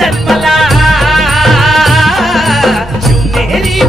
जन्मला. शिवनेरी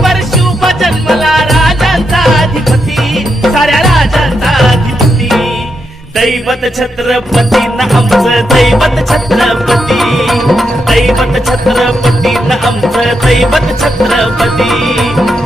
छत्रपती ना आमचं दैवत छत्रपती दैवत छत्रपती. ना आमचं दैवत छत्रपती.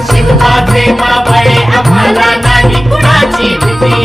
शिवबाचे बाबा आम्हाला नाही कुणाची भीती.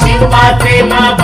शिवबाचे बाबा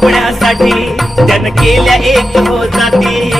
स्थापण्यासाठी त्यानं केल्या एक हो जाती.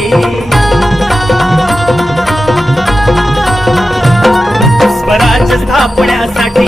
स्वराज्य स्थापण्यासाठी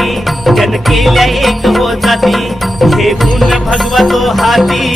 त्यानं केल्या एक हो जाती. हे गुण भगवतो हाती.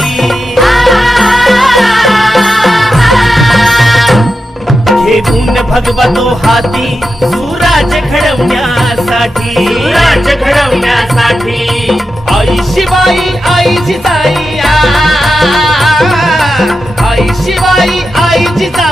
हे गुण भगवतो हाती सुराज घडवण्यासाठी. राज घडवण्यासाठी. आई शिवाई आई जिजाई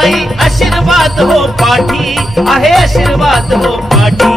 नाही आशीर्वाद हो पाठी. आहे आशीर्वाद हो पाठी.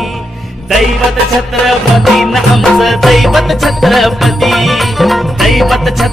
दैवत छत्रपती नामच दैवत छत्रपती. दैवत छत्र